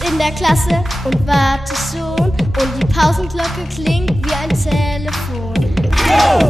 sitzt in der Klasse und wartest schon. Und die Pausenglocke klingt wie ein Telefon.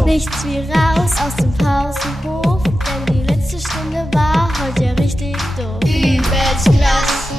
Nichts wie raus aus dem Pausenhof, denn die letzte Stunde war heute ja richtig doof. Übelst krass.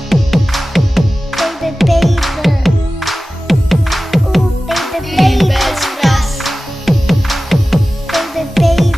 Baby, baby. Ooh, baby, baby. Übelst krass. Baby, baby.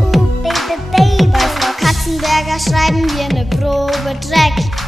Ooh, baby, baby. Bei Frau Katzenberger schreiben wir eine Probe Dreck.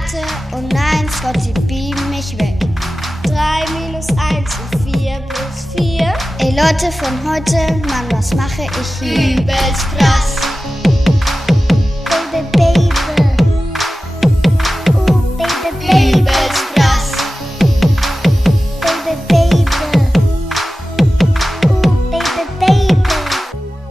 Mathe und eins, Gott, sie beamen mich weg. 3 minus 1 und 4 plus 4. Ey Leute von heute, Mann, was mache ich hier? Übelst krass.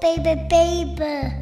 Baby, baby.